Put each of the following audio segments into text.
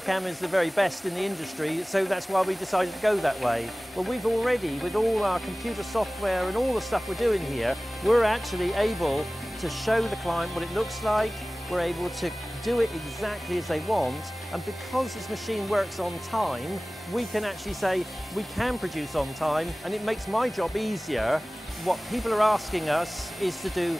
Delcam is the very best in the industry, so that's why we decided to go that way. Well, we've already, with all our computer software and all the stuff we're doing here, we're actually able to show the client what it looks like, we're able to do it exactly as they want, and because this machine works on time, we can actually say we can produce on time, and it makes my job easier. What people are asking us is to do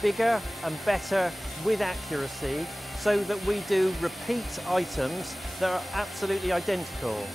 bigger and better with accuracy, so that we do repeat items that are absolutely identical.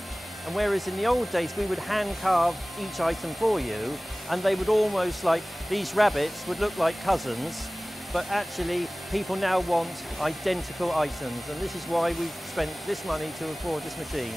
And whereas in the old days we would hand carve each item for you and they would almost like, these rabbits would look like cousins, but actually people now want identical items and this is why we've spent this money to afford this machine.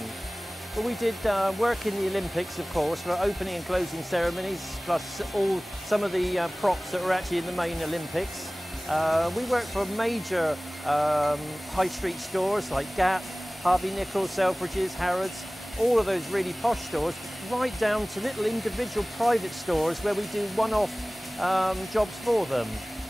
Well, we did uh, work in the Olympics, of course, for opening and closing ceremonies, plus all some of the uh, props that were actually in the main Olympics. Uh, we work for major um, high street stores like Gap, Harvey Nichols, Selfridges, Harrods, all of those really posh stores, right down to little individual private stores where we do one-off um, jobs for them.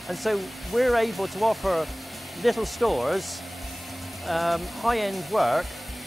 And so we're able to offer little stores um, high-end work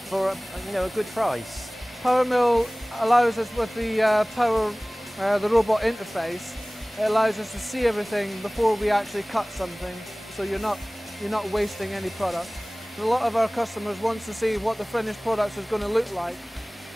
for you know a good price. PowerMill allows us with the uh, power, uh, the robot interface it allows us to see everything before we actually cut something, so you're not, you're not wasting any product. A lot of our customers want to see what the finished product is going to look like.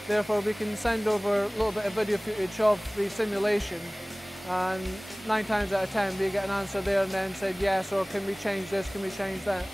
Therefore, we can send over a little bit of video footage of the simulation and nine times out of ten we get an answer there and then said yes or can we change this, can we change that.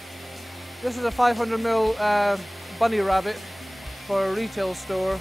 This is a 500ml uh, bunny rabbit for a retail store.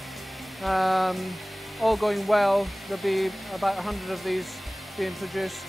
Um, all going well, there'll be about 100 of these being produced.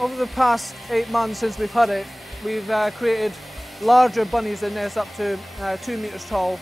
Over the past eight months since we've had it, we've uh, created larger bunnies than this, up to uh, two metres tall,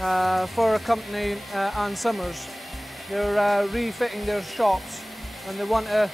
uh, for a company, uh, Ann Summers. They're uh, refitting their shops and they want a,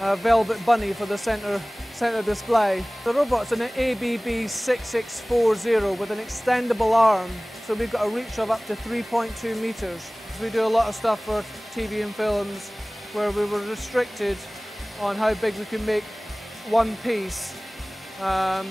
a velvet bunny for the centre centre display. The robot's an ABB 6640 with an extendable arm, so we've got a reach of up to 3.2 metres. We do a lot of stuff for TV and films, where we were restricted on how big we could make one piece um,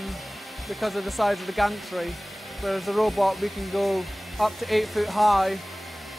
because of the size of the gantry. Whereas the robot, we can go up to eight foot high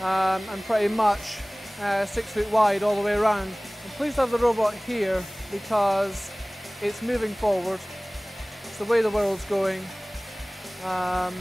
um, and pretty much uh, six foot wide all the way around. I'm pleased to have the robot here because it's moving forward. It's the way the world's going. Um,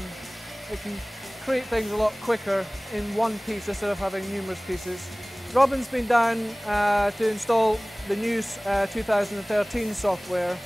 it can create things a lot quicker in one piece instead of having numerous pieces. Robin's been down uh, to install the new uh, 2013 software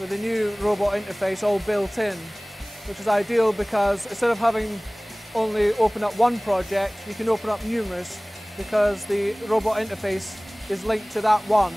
with the new robot interface all built in, which is ideal because instead of having only open up one project, you can open up numerous because the robot interface is linked to that one.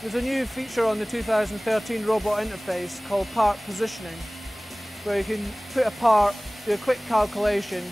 There's a new feature on the 2013 robot interface called part positioning, where you can put a part, do a quick calculation,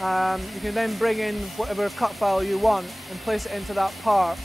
um, you can then bring in whatever cut file you want and place it into that part.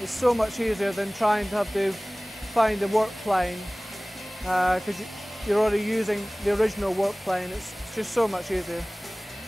It's so much easier than trying to have to find a work plane because uh, you're already using the original work plane. It's, just so much easier.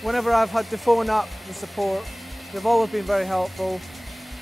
Whenever I've had to phone up the support, they've always been very helpful.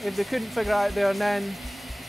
If they couldn't figure out there and then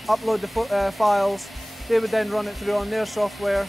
upload the uh, files, they would then run it through on their software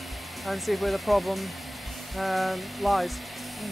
and see where the problem um, lies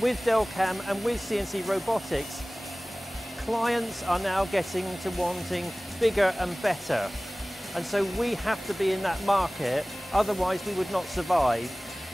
with Delcam and with CNC Robotics, clients are now getting to wanting bigger and better. And so we have to be in that market, otherwise we would not survive.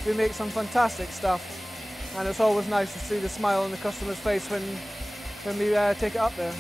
We make some fantastic stuff and it's always nice to see the smile on the customer's face when, when we uh, take it up there.